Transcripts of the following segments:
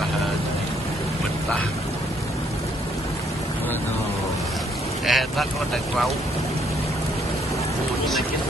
dah aduh. Enak kalau naik perahu. Sedikit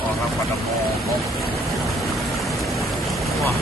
orang pada ngomong. Wah.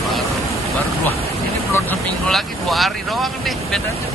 Baru baru dua. Ini belum seminggu lagi dua hari doang nih bedanya.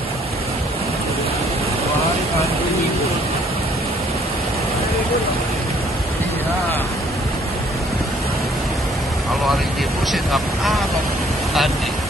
Dua hari hari minggu kalau hari libur sih nggak apa-apa tadi